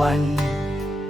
วัน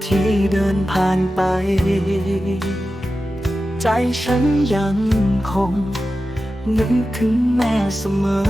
ที่เดินผ่านไป ใจฉันยังคง นึกถึงแม่เสมอ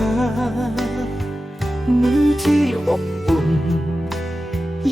มือที่อบอุ่น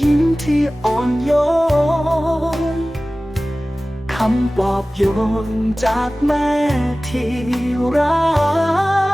ยิ้มที่อ่อนโยนคำปลอบโยนจากแม่ที่รัก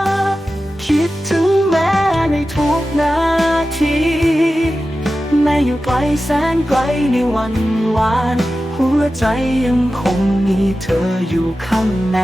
อยู่ไกลแสนไกลในวันวาน หัวใจยังคงมีเธออยู่ข้างใน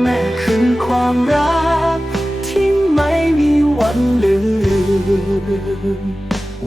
แม่คือความรัก ที่ไม่มีวันลืม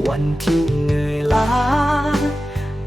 วันที่เหนื่อยล้า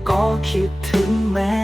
ก็คิดถึงแม่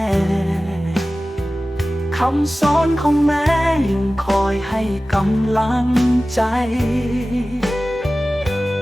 คำสอนของแม่ยังคอยให้กำลังใจ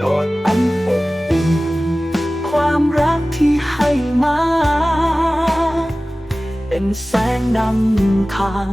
กอด มา เป็นแสงนำทาง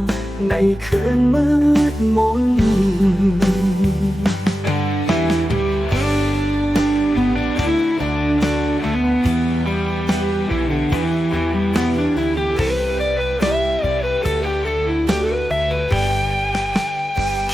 ในคืนมืดมน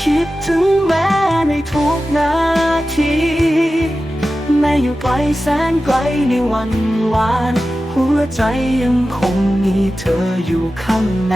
คิดถึงแม่ในทุกนาที อยู่ไกลแสนไกลในวันวาน หัวใจยังคงมีเธออยู่ข้างใน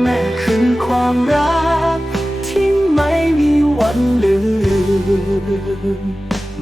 แม่คือความรัก ที่ไม่มีวันลืม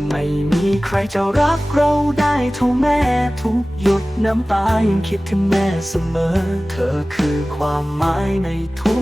ไม่มีใครจะรักเราได้เท่าแม่ทุกหยดน้ำตายังคิดถึงแม่เสมอ เธอคือความหมายในทุก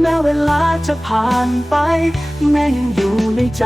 แม้เวลาจะผ่านไป แม่ยังอยู่ในใจ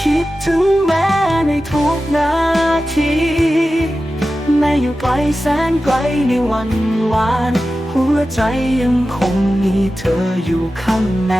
คิดถึงแม่ในทุกนาที แม้อยู่ไกลแสนไกลในวันวาน หัวใจยังคงมีเธออยู่ข้างใน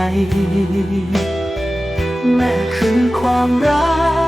แม่คือความรัก